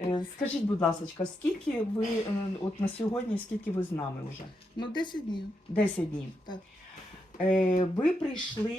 Е, Скажіть, будь ласка, скільки ви е, от на сьогодні, скільки ви з нами вже? Ну, 10 днів. 10 днів. Так. Е, Ви прийшли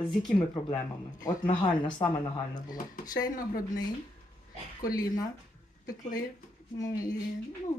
з якими проблемами? От нагальна, саме нагальна була. Шейно-грудний, коліна пекли. Ну, і, ну,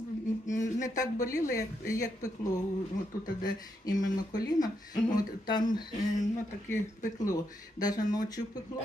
не так боліло, як, як пекло. Тут, де іменно коліна, Мгм. от там ну, таке пекло. Навіть ночі пекло.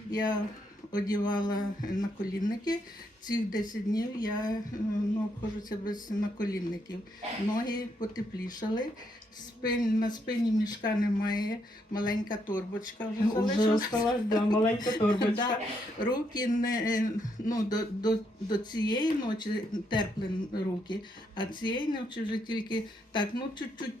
Я одягала наколінники. Цих 10 днів я ну, обходжуся без наколінників. Ноги потеплішали, спин, на спині мішка немає, маленька торбочка вже осталась да, маленька торбочка. Да, руки не е, ну, до, до, до цієї ночі терпли руки, а цієї ночі вже тільки так, ну чуть-чуть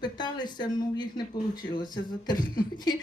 питалися, ну їх не вийшло затерпнути.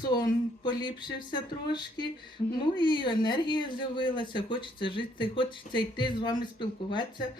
Сон поліпшився трошки, ну і енергія з'явилася, хочеться жити, хочеться йти з вами спілкуватися.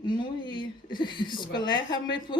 Ну і з колегами по,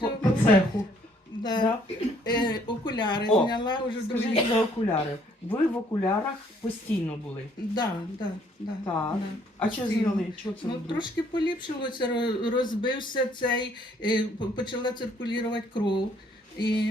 по, По, цеху. Да. Е, окуляри О, зняла вже. Скажіть за окуляри. Ви в окулярах постійно були. Да, да, да, Так. да. А що зняли? Чого це Ну, вдруг? трошки поліпшилося, ро- розбився цей, е, почала циркулювати кров. І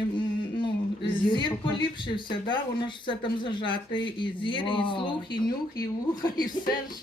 ну, Зір зір, поліпшився, да? воно ж все там зажате, і зір, Вау. і слух, і нюх, і вуха, і все ж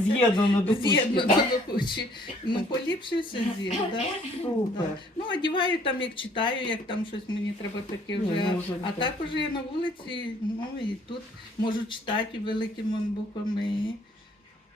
З'єднано до кучки, з'єднано до кучі. Ну, поліпшився зір, да? Супер. Да. Ну, одіваю там, як читаю, як там щось мені треба таке вже. ну, вже а так. так я на вулиці, ну і тут можу читати великими буквами.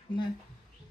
На,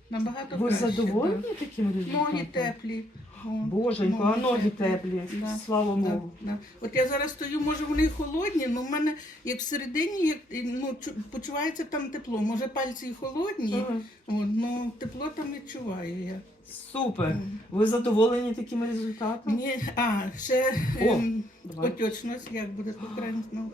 набагато Ви краще, задоволені да. таким результатом? Ноги теплі. Боженько, а ноги теплі. Да. Слава Богу. да. От я зараз стою, може вони холодні, але в мене як всередині як, ну, чу- почувається там тепло. Може пальці і холодні, Ага. от, ну тепло там відчуваю я. Супер. Ви задоволені таким результатом? Ні, а, ще О, ем, Давай. отечність, як буде по-українському?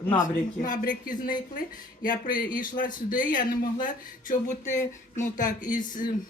Набряки. Набряки зникли. Я прийшла сюди, я не могла чого бути, ну так, із, м,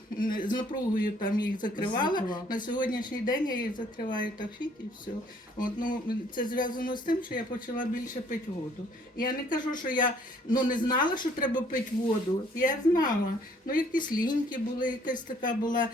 з напругою там їх закривала. Закривала. На сьогоднішній день я їх закриваю так фіт і все. От, ну, це зв'язано з тим, що я почала більше пити воду. Я не кажу, що я ну, не знала, що треба пити воду. Я знала. Ну, якісь ліньки були, якась така була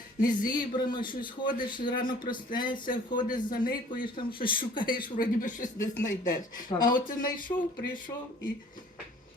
незібрано, щось ходиш, рано проснешся, ходиш за никою, там щось шукаєш, вроді би щось десь знайдеш. Так. А оце знайшов, прийшов і.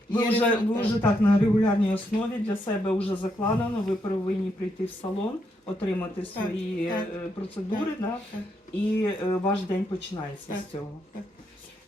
Ви вже, ви вже так на регулярній основі для себе вже закладено, ви повинні прийти в салон, отримати свої так, е, процедури, да? так. і е, ваш день починається Так, з цього. так.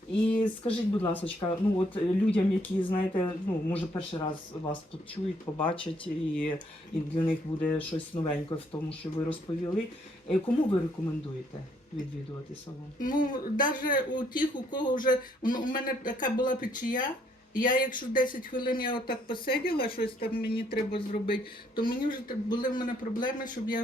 І скажіть, будь ласка, ну от людям, які знаєте, ну може перший раз вас тут чують, побачать, і, і для них буде щось новеньке в тому, що ви розповіли. е, Кому ви рекомендуєте відвідувати салон? Ну, навіть у тих, у кого вже ну, у мене така була печія. Я, якщо 10 хвилин я отак посиділа, щось там мені треба зробити, то мені вже так були в мене проблеми, щоб я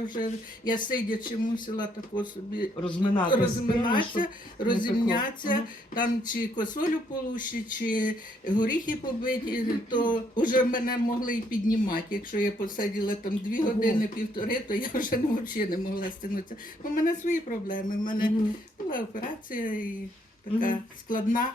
вже я сидячи мусила тако собі Розминати розминатися, не розімнятися, там чи косолю полущі, чи горіхи побиті, то вже мене могли і піднімати. Якщо я посиділа там дві Ого. години, півтори, то я вже ну, взагалі не могла стягнутися. У мене свої проблеми. У мене Мгм. була операція і така Мгм. складна.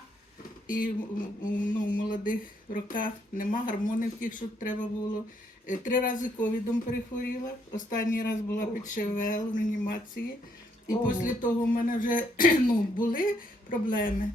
І ну, в молодих роках нема гормонів тих, що треба було. Е, Три рази ковідом перехворіла. Останній раз була під ШВЛ в реанімації. І Ого. після того в мене вже ну, були проблеми.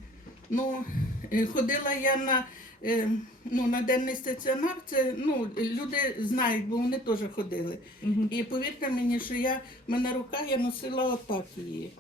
Ну, е, ходила я на, е, ну, на денний стаціонар, це ну, люди знають, бо вони теж ходили. Мгм. І повірте мені, що я в мене рука, я носила отак її.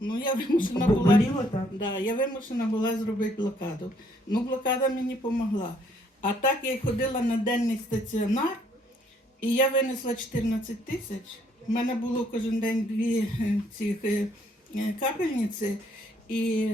Ну, я вимушена була. Так? Да, я вимушена була зробити блокаду. Ну, блокада мені допомогла. А так я ходила на денний стаціонар, і я винесла 14 тисяч. У мене було кожен день дві е, цих е, е, капельниці і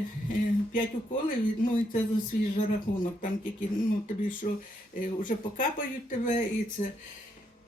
п'ять уколів, ну і це за свій же рахунок. Там тільки ну, тобі що вже покапають тебе і це.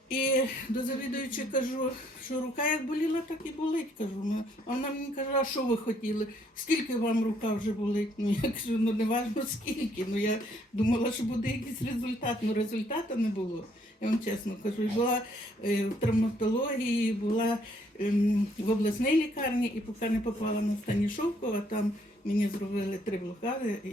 І до завідуючої кажу, що рука як боліла, так і болить. Кажу. Ну, вона мені каже, а що ви хотіли? Скільки вам рука вже болить? Ну я кажу, ну не важно скільки. Ну я думала, що буде якийсь результат. Ну результату не було. Я вам чесно кажу, була е, в травматології, була ем, в обласній лікарні, і поки не попала на Станішовку, а там мені зробили три блокади. І,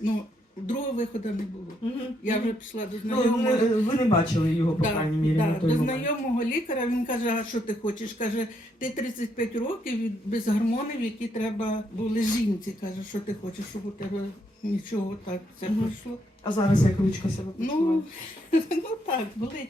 ну, другого виходу не було. Мгм. Я вже пішла до Ну, знайомого. ви, ви не бачили його, по Да, крайній мірі, да, на той до момент. знайомого лікаря він каже, а що ти хочеш? Каже, ти 35 років без гормонів, які треба були жінці. Каже, що ти хочеш, щоб у тебе нічого так це Мгм. пройшло. А зараз як ручка себе почуває? Ну, ну так, болить.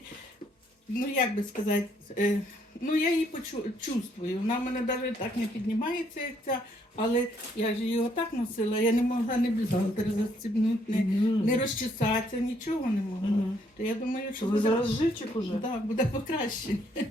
Ну як би сказати, е, ну я її почу, чувствую. Вона в мене навіть так не піднімається, як ця, але я ж її отак носила, я не могла не бюстгальтер застібнути, не, не розчесатися, нічого не могла. Мгм. То я думаю, що Що ви буде, зараз живчик уже? да, буде покращення.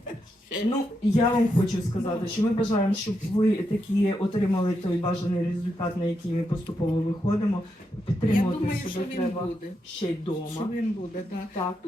Ну, я вам хочу сказати, що ми бажаємо, щоб ви такі отримали той бажаний результат, на який ми поступово виходимо. Я Підтримувати думаю, що себе він треба буде. ще й Що вдома. він буде, да. Так,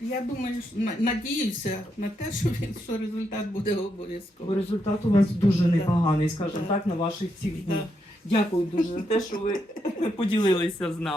Я думаю, що на- надіюся на те, що він що результат буде бо обов'язково. результат у вас дуже непоганий, скажімо так, на ваших цих Да. Дякую дуже за те, що ви поділилися з нами.